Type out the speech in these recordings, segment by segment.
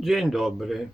Dzień dobry.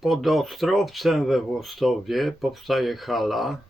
Pod Ostrowcem we Włostowie powstaje hala,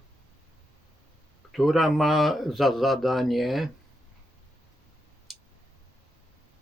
która ma za zadanie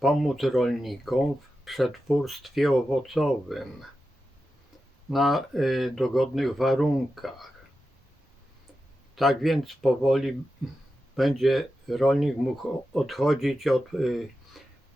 pomóc rolnikom w przetwórstwie owocowym na y, dogodnych warunkach. Tak więc powoli będzie rolnik mógł odchodzić od y,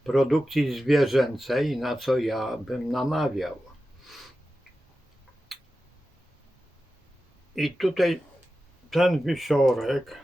produkcji zwierzęcej, na co ja bym namawiał. I tutaj ten wisiorek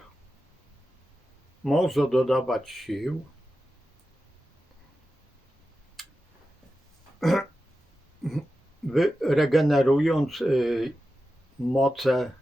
może dodawać sił. Regenerując y, moce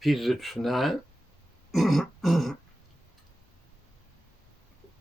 fizyczne,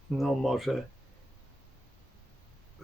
no może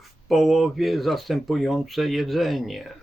w połowie zastępujące jedzenie,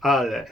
ale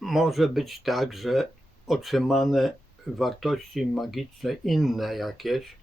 może być tak, że otrzymane wartości magiczne inne jakieś,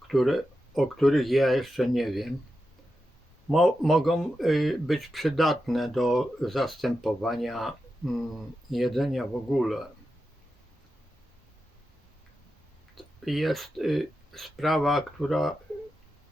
które, o których ja jeszcze nie wiem, mo, mogą y, być przydatne do zastępowania mm, jedzenia w ogóle. Jest y, sprawa, która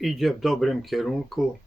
idzie w dobrym kierunku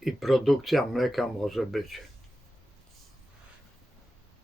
i produkcja mleka może być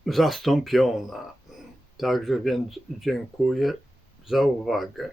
zastąpiona. Także więc dziękuję za uwagę.